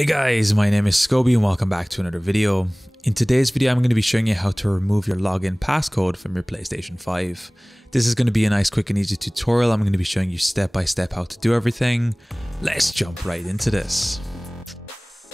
Hey guys, my name is Scoby and welcome back to another video. In today's video, I'm going to be showing you how to remove your login passcode from your PlayStation 5. This is going to be a nice quick and easy tutorial. I'm going to be showing you step by step how to do everything. Let's jump right into this.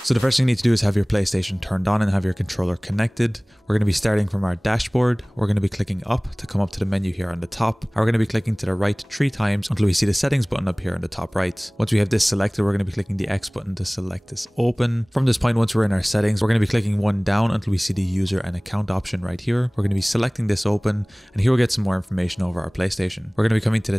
So the first thing you need to do is have your PlayStation turned on and have your controller connected. We're going to be starting from our dashboard. We're going to be clicking up to come up to the menu here on the top. And we're going to be clicking to the right three times until we see the settings button up here on the top right. Once we have this selected, we're going to be clicking the X button to select this open. From this point, once we're in our settings, we're going to be clicking one down until we see the user and account option right here. We're going to be selecting this open and here we'll get some more information over our PlayStation. We're going to be coming to the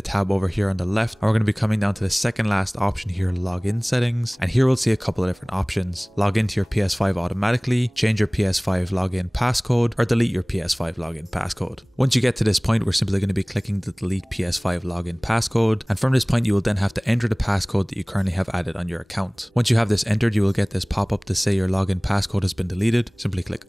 tab over here on the left and we're going to be coming down to the second last option here, login settings. And here we'll see a couple of different options. Log into your PS5 automatically, change your PS5 login passcode, or delete your PS5 login passcode. Once you get to this point, we're simply going to be clicking the delete PS5 login passcode, and from this point you will then have to enter the passcode that you currently have added on your account. Once you have this entered, you will get this pop-up to say your login passcode has been deleted. Simply click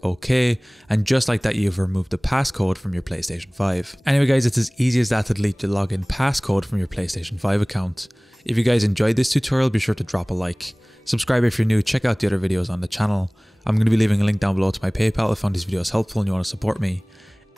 OK, and just like that you've removed the passcode from your PlayStation 5. Anyway guys, it's as easy as that to delete the login passcode from your PlayStation 5 account. If you guys enjoyed this tutorial, be sure to drop a like. Subscribe if you're new, check out the other videos on the channel. I'm going to be leaving a link down below to my PayPal if you found these videos helpful and you want to support me.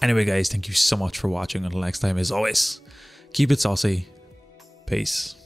Anyway guys, thank you so much for watching. Until next time, as always, keep it saucy. Peace.